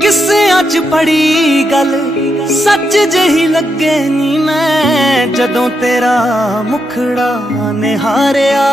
ਕਿਸਿਆਂ ਚ ਪੜੀ ਗੱਲ ਸੱਚ ਜਹੀ ਲੱਗੇ ਨੀ ਮੈਂ, ਜਦੋਂ ਤੇਰਾ ਮੁਖੜਾ ਨਿਹਾਰਿਆ।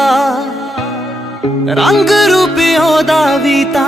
ਰੰਗ ਰੂਪ ਉਹਦਾ ਵੀ ਤਾਂ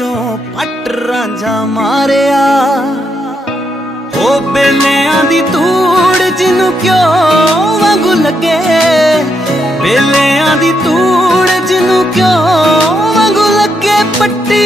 ਵਿੱਚੋਂ ਪੱਟ ਰਾਂਝਾ ਮਾਰਿਆ। ਹੋ ਬੇਲਿਆਂ ਦੀ ਤੂੜ ਜਿਹਨੂੰ ਕਿਉਂ ਵਾਂਗੂ ਲੱਗੇ? ਬੇਲਿਆਂ ਦੀ ਤੂੜ ਜਿਹਨੂੰ ਕਿਉਂ ਵਾਂਗੂ ਲੱਗੇ? ਪੱਟੀ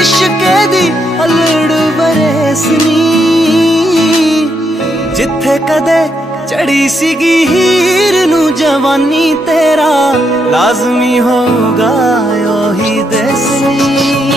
ਇਸ਼ਕੇ ਦੀ ਅਲੜ ਬਰਸਨੀ ਜਿੱਥੇ ਕਦੇ ਚੜੀ ਸੀਗੀ ਹੀਰ ਨੂੰ ਜਵਾਨੀ ਤੇਰਾ, ਲਾਜ਼ਮੀ ਹੋਊਗਾ ਉਹੀ ਦੇਸਨੀ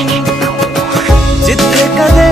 ਜਿੱਥੇ ਕਦੇ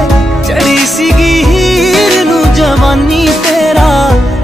ਚੜੀ ਸੀਗੀ ਹੀਰ ਨੂੰ, ਜਵਾਨੀ ਤੇਰਾ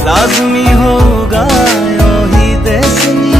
ਲਾਜ਼ਮੀ ਹੋਊਗਾ ਉਹੀ ਦੇਸਨੀ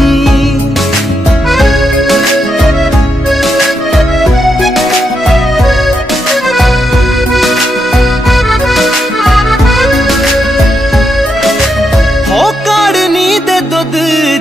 ਹੋ ਕਾੜਨੀ ਦੁੱਧ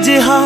ਜਿਹਾ,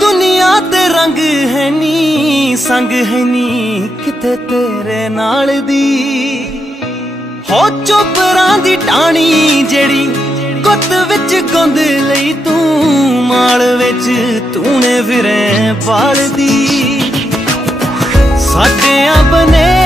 ਦੁਨੀਆ ਤੇ ਰੰਗ ਹੈ ਨੀ। ਸੰਗ ਹੈ ਨੀ ਕਿਤੇ ਤੇਰੇ ਨਾਲ ਦੀ। ਹੋ ਚੋਪਰਾਂ ਦੀ ਟਾਣੀ ਜਿਹੜੀ ਗੁੱਤ ਵਿੱਚ ਗੁੰਦ ਲਈ ਤੂੰ, ਮਾਲ ਵਿੱਚ ਤੂੰ ਨੇ ਫਿਰੇ ਪਾਲਦੀ ਸਾਡਿਆਂ ਬਨੇਰਿਆਂ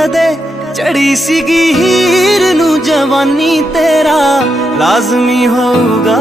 ਕਦੇ ਚੜੀ ਸੀਗੀ ਹੀਰ ਨੂੰ ਜਵਾਨੀ ਤੇਰਾ ਲਾਜ਼ਮੀ ਹੋਊਗਾ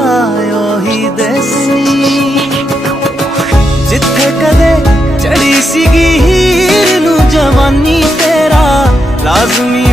ਉਹੀ ਦੇਸਨੀ ਜਿੱਥੇ ਕਦੇ ਚੜੀ ਸੀਗੀ ਹੀਰ ਨੂੰ ਜਵਾਨੀ ਤੇਰਾ ਲਾਜ਼ਮੀ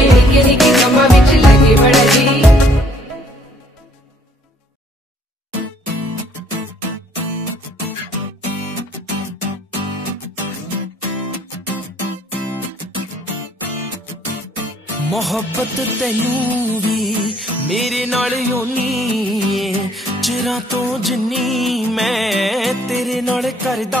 ਮੁਹੱਬਤ ਤੈਨੂੰ ਵੀ ਮੇਰੇ ਨਾਲ ਹੋਣੀ ਏ। ਚਿਰਾਂ ਤੋਂ ਜਿੰਨੀ ਮੈਂ ਤੇਰੇ ਨਾਲ ਕਰਦਾ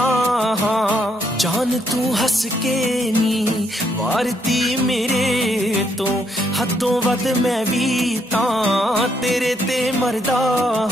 ਹਾਂ। ਜਾਨ ਤੂੰ ਹੱਸ ਕੇ ਨੀ ਵਾਰਤੀ ਮੇਰੇ ਤੋਂ। ਹੱਦੋਂ ਵੱਧ ਮੈਂ ਵੀ ਤਾਂ ਤੇਰੇ ਤੇ ਮਰਦਾ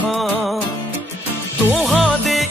ਹਾਂ। ਦੋਹਾਂ ਦੇ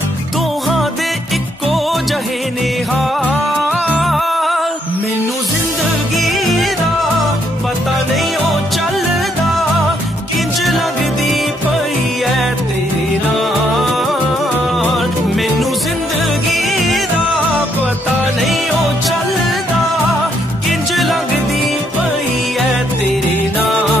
ਸਾਨੂੰ ਜ਼ਿੰਦਗੀ ਦਾ ਪਤਾ ਨਹੀਂ ਉਹ ਚੱਲਦਾ, ਕਿੰਜ ਲੱਗਦੀ ਪਈ ਐ ਤੇਰੇ ਨਾਲ?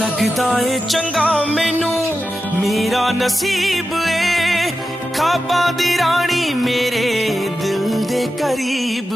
ਲੱਗਦਾ ਏ ਚੰਗਾ ਮੈਨੂੰ, ਮੇਰਾ ਨਸੀਬ गरीब